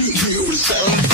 you sound.